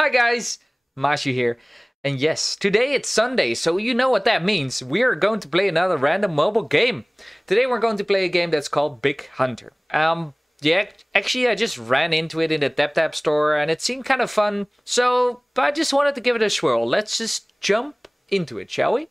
Hi guys, Maxiu here. And yes, today it's Sunday, so you know what that means. We are going to play another random mobile game. Today we're going to play a game that's called Big Hunter. Um, yeah, actually I just ran into it in the TapTap store and it seemed kind of fun, so I just wanted to give it a swirl. Let's just jump into it, shall we?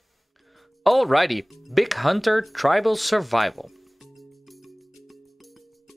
Alrighty, Big Hunter Tribal Survival.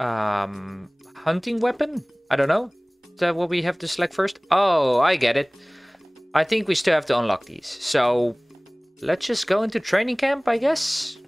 Um, hunting weapon? I don't know. That what we have to select first? Oh, I get it. I think we still have to unlock these. So let's just go into training camp, I guess.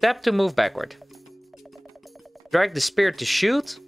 Tap to move backward. Drag the spear to shoot.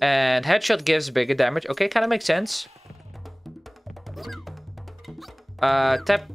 And headshot gives bigger damage. Okay, kind of makes sense. Uh, tap.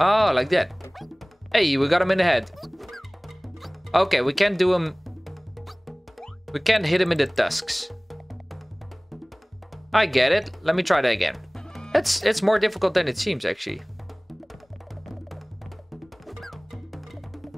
Oh, like that. Hey, we got him in the head. Okay, we can't do him... We can't hit him in the tusks. I get it. Let me try that again. It's, it's more difficult than it seems, actually.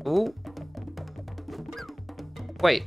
Ooh. Wait.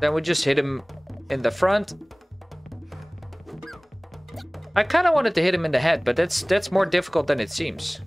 Then we just hit him in the front. I kind of wanted to hit him in the head, but that's that's more difficult than it seems.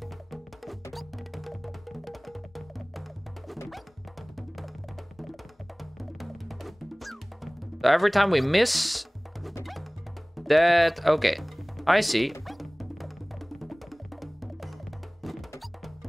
So every time we miss... That... Okay. I see.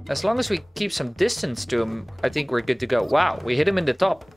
As long as we keep some distance to him, I think we're good to go. Wow, we hit him in the top.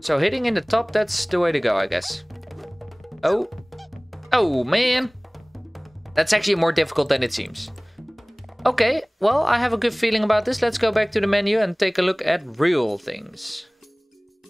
So hitting in the top, that's the way to go, I guess. Oh. Oh, man. That's actually more difficult than it seems. Okay, well, I have a good feeling about this. Let's go back to the menu and take a look at real things.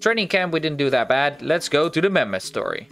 Training camp, we didn't do that bad. Let's go to the mammoth story.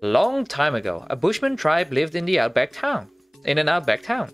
Long time ago, a bushman tribe lived in the outback town. In an outback town.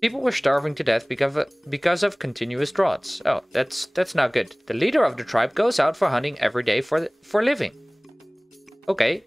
People were starving to death because of, because of continuous droughts. Oh, that's that's not good. The leader of the tribe goes out for hunting every day for for living. Okay.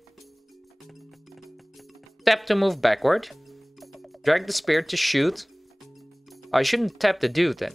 Tap to move backward. Drag the spear to shoot. I shouldn't tap the dude then.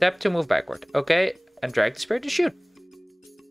Tap to move backward. Okay, and drag the spear to shoot.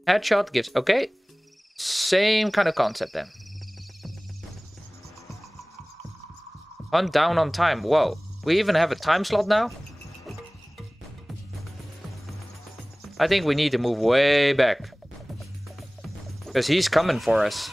Headshot gives... Okay. Same kind of concept then. Hunt down on time. Whoa. We even have a time slot now? I think we need to move way back. Because he's coming for us.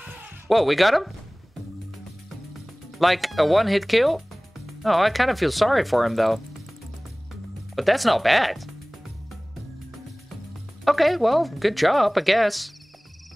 Whoa, we got him? Like a one-hit kill? Oh, I kind of feel sorry for him though. But that's not bad. Okay, well, good job, I guess.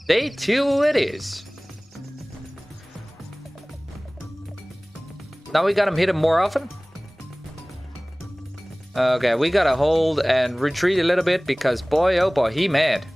Day two it is. Now we got him hit him more often. Okay, we gotta hold and retreat a little bit because boy, oh boy, he mad.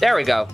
There we go.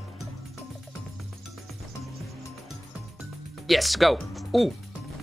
Yes, go. Ooh,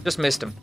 just missed him.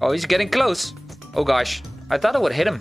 Oh, he's getting close. Oh gosh, I thought I would hit him.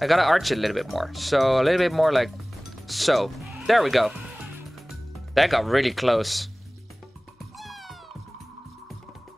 I gotta arch it a little bit more. So a little bit more like so. There we go. That got really close.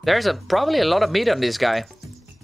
There's a probably a lot of meat on this guy.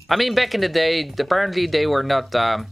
I mean, back in the day, apparently they were not, um,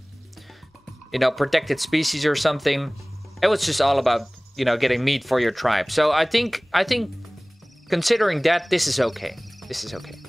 you know, protected species or something. It was just all about, you know, getting meat for your tribe. So I think, I think, considering that, this is okay. This is okay.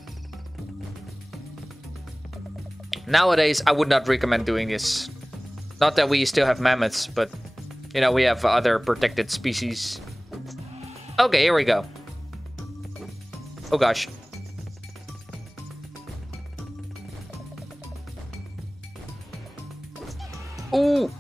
Nowadays, I would not recommend doing this. Not that we still have mammoths, but, you know, we have other protected species. Okay, here we go. Oh gosh. Ooh!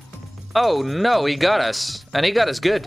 Oh no, he got us. And he got us good.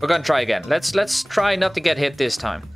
We're gonna try again. Let's let's try not to get hit this time.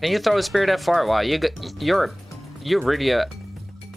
Can you throw a spear that far? Wow, you got, you're you're really a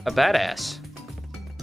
a badass.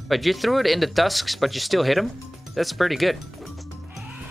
But you threw it in the tusks, but you still hit him. That's pretty good.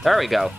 There we go.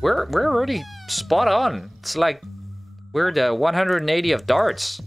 We're we're already spot on. It's like we're the 180 of darts.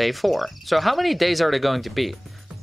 Day four. So how many days are they going to be?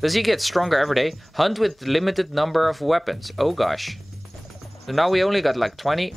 Does he get stronger every day? Hunt with limited number of weapons. Oh gosh. So now we only got like 20.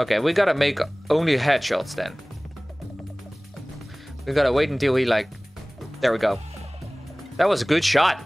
Okay, we gotta make only headshots then. We gotta wait until he like... There we go. That was a good shot.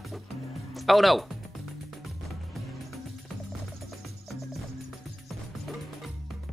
Oh no.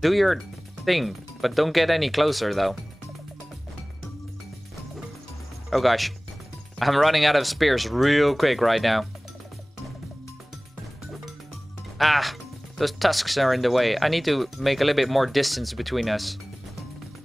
Do your thing, but don't get any closer though. Oh gosh. I'm running out of spears real quick right now. Ah, those tusks are in the way. I need to make a little bit more distance between us.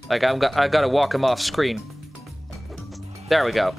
Like, I'm I gotta walk him off screen. There we go.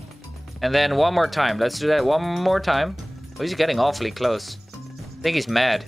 And then one more time. Let's do that one more time. Oh, he's getting awfully close. I think he's mad.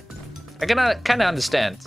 I can kind of understand.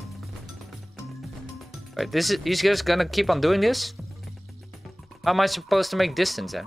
Wait, this is he's just gonna keep on doing this? How am I supposed to make distance then?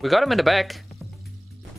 We got him in the back.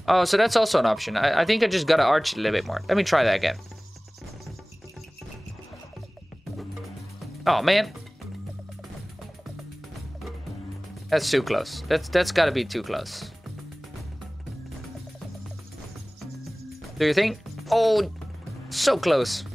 Oh, so that's also an option. I, I think I just gotta arch a little bit more. Let me try that again. Oh, man. That's too close. That's that's gotta be too close. Do you think? Oh, so close.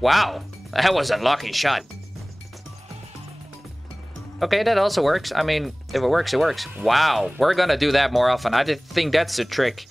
Wow, that was a lucky shot. Okay, that also works. I mean, if it works, it works. Wow, we're gonna do that more often. I think that's the trick.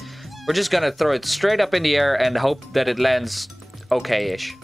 We're just gonna throw it straight up in the air and hope that it lands okay-ish.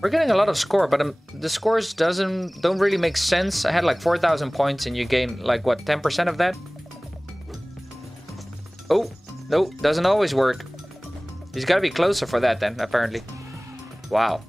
We're getting a lot of score, but um, the scores doesn't don't really make sense. I had like 4,000 points and you gain like, what, 10% of that? Oh, no, doesn't always work. He's got to be closer for that then, apparently. Wow.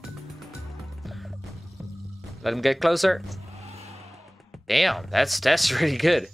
Let him get closer. Damn, that's that's really good.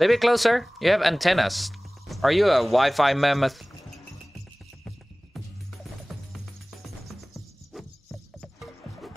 A bit closer. You have antennas. Are you a Wi-Fi mammoth?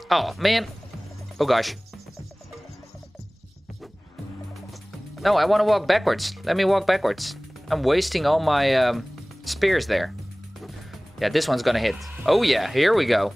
Oh, man. Oh, gosh. No, I want to walk backwards. Let me walk backwards. I'm wasting all my um, spears there. Yeah, this one's gonna hit. Oh yeah, here we go.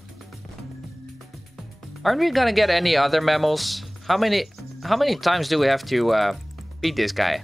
Aren't we gonna get any other mammals? How many how many times do we have to uh, beat this guy?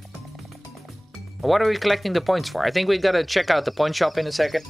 What are we collecting the points for? I think we gotta check out the point shop in a second.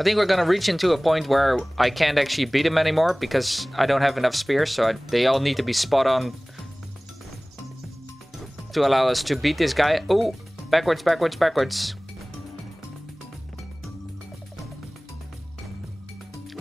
I think we're gonna reach into a point where I can't actually beat him anymore because I don't have enough spears, so I, they all need to be spot on to allow us to beat this guy. Oh, backwards, backwards, backwards.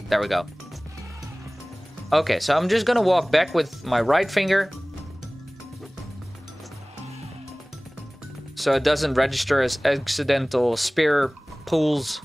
There we go. Okay, so I'm just gonna walk back with my right finger. So it doesn't register as accidental spear pulls.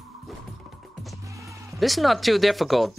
This is not too difficult.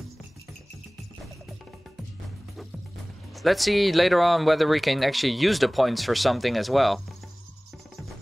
Let's see later on whether we can actually use the points for something as well.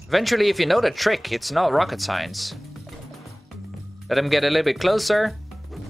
Eventually, if you know the trick, it's not rocket science. Let him get a little bit closer.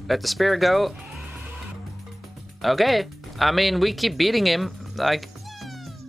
Let the spear go. Okay. I mean, we keep beating him. Like,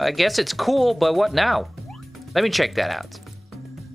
I guess it's cool, but what now? Let me check that out.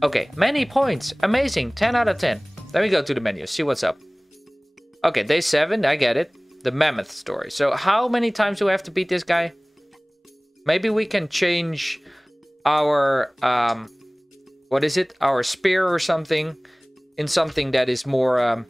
Okay, many points. Amazing. 10 out of 10. Let me go to the menu, see what's up. Okay, day 7, I get it. The mammoth story. So how many times do we have to beat this guy? Maybe we can change our, um, what is it? Our spear or something in something that is more, um,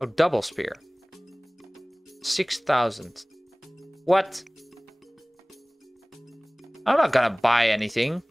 oh, double spear. 6,000. What? I'm not gonna buy anything.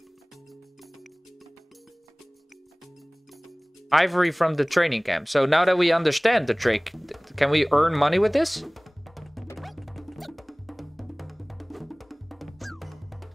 Ivory from the training camp. So now that we understand the trick, can we earn money with this?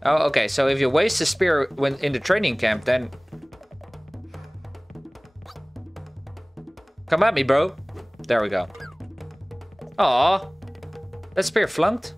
Oh, okay. So if you waste the spear when in the training camp, then... Come at me, bro. There we go. Aw. That spear flunked.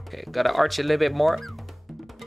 Okay, gotta arch it a little bit more.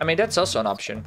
I mean, that's also an option.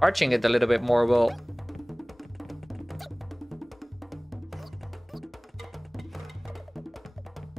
Arching it a little bit more will...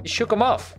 He shook him off.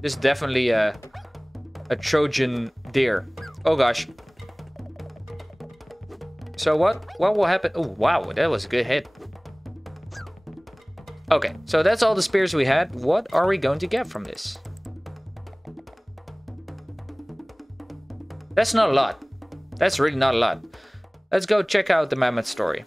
This is definitely a, a Trojan deer. Oh gosh. So what what will happen? Oh wow, that was a good hit. Okay, so that's all the spears we had. What are we going to get from this? That's not a lot. That's really not a lot. Let's go check out the mammoth story.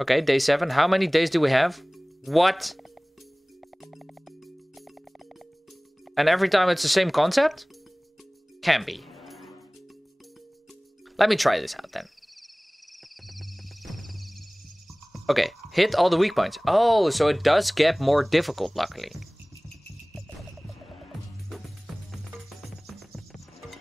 Okay, day seven. How many days do we have? What? And every time it's the same concept? Can be. Let me try this out then. Okay, hit all the weak points. Oh, so it does get more difficult, luckily.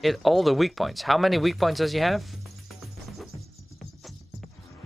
Hit all the weak points. How many weak points does he have?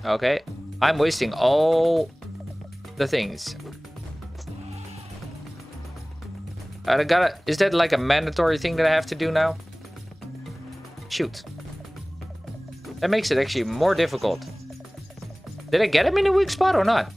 Okay, I'm wasting all the things. I gotta... Is that like a mandatory thing that I have to do now? Shoot. That makes it actually more difficult. Did I get him in a weak spot or not?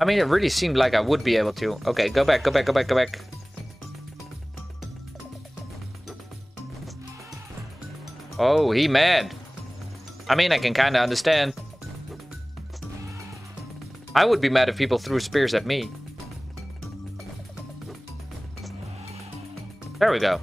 I mean, it really seemed like I would be able to. Okay, go back, go back, go back, go back. Oh, he mad. I mean, I can kind of understand. I would be mad if people threw spears at me. There we go.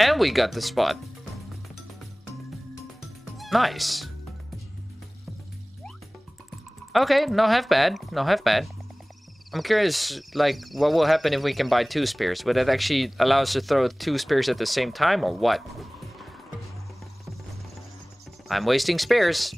And we got the spot. Nice. Okay, no half bad. No half bad. I'm curious, like, what will happen if we can buy two spears? Would that actually allow us to throw two spears at the same time, or what? I'm wasting spears.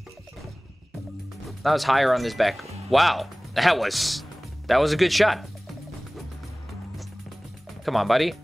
That was higher on his back. Wow, that was... That was a good shot. Come on, buddy.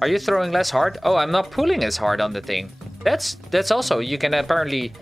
Are you throwing less hard? Oh, I'm not pulling as hard on the thing. That's that's also, you can apparently...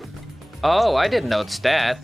Oh, I didn't notice that.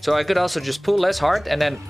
So I could also just pull less hard and then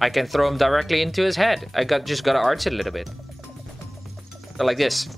I can throw him directly into his head. I got just gotta arch it a little bit. So like this.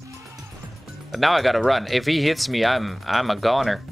But now I gotta run. If he hits me, I'm I'm a goner.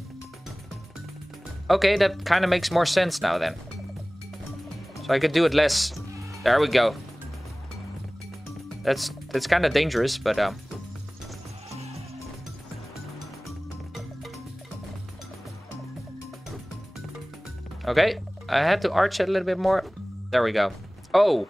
Okay, that kind of makes more sense now then. So I could do it less. There we go. That's that's kind of dangerous, but um. Okay, I had to arch it a little bit more. There we go. Oh!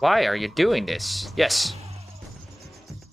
Why are you doing this? Yes.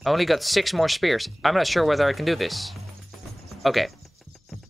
I only got six more spears. I'm not sure whether I can do this. Okay.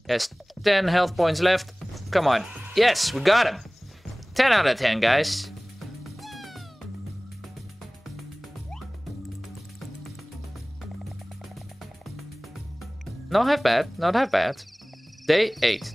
Yes, 10 health points left. Come on. Yes, we got him. 10 out of 10, guys. Not half bad. Not half bad. Day 8.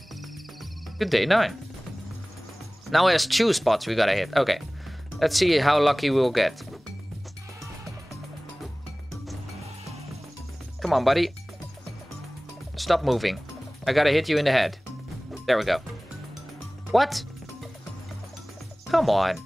Good day 9. Now has two spots we gotta hit. Okay. Let's see how lucky we'll get. Come on, buddy. Stop moving. I gotta hit you in the head. There we go. What? Come on.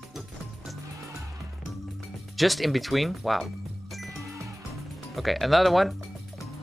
Just in between? Wow. Okay, another one.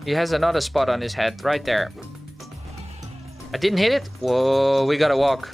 He has another spot on his head right there. I didn't hit it? Whoa, we gotta walk.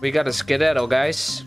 We gotta skedaddle, guys.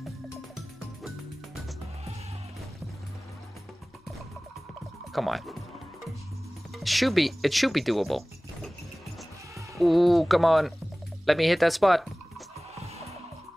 Come on. It should be, it should be doable. Ooh, come on. Let me hit that spot.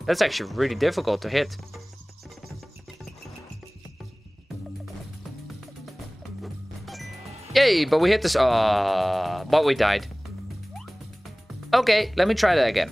That's actually really difficult to hit. Yay, but we hit this. Ah, but we died. Okay, let me try that again.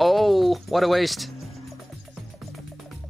Oh, what a waste.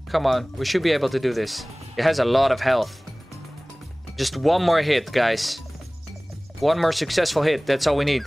Come on, we should be able to do this. It has a lot of health. Just one more hit, guys. One more successful hit, that's all we need.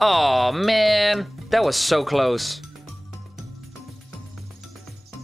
Oh man, that was so close.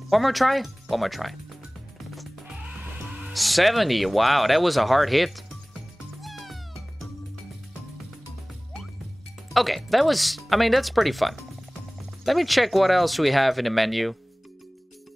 One more try? One more try. 70, wow, that was a hard hit. Okay, that was, I mean, that's pretty fun. Let me check what else we have in the menu.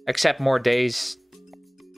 Except more days.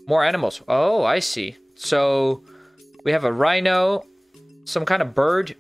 More animals. Oh, I see. So, we have a rhino, some kind of bird.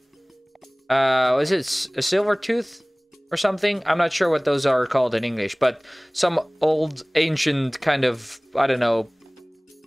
Uh, is it a silver tooth or something? I'm not sure what those are called in English, but some old, ancient kind of, I don't know,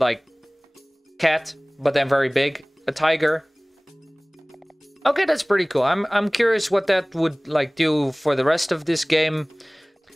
like cat but then very big. A tiger. Okay, that's pretty cool. I'm I'm curious what that would like do for the rest of this game.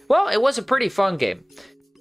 Well, it was a pretty fun game.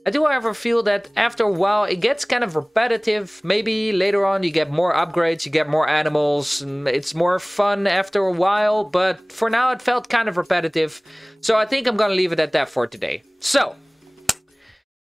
I do, however, feel that after a while it gets kind of repetitive. Maybe later on you get more upgrades, you get more animals, it's more fun after a while, but for now it felt kind of repetitive. So I think I'm gonna leave it at that for today. So,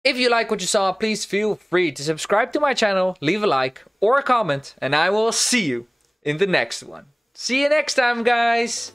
if you like what you saw, please feel free to subscribe to my channel, leave a like or a comment, and I will see you in the next one. See you next time, guys!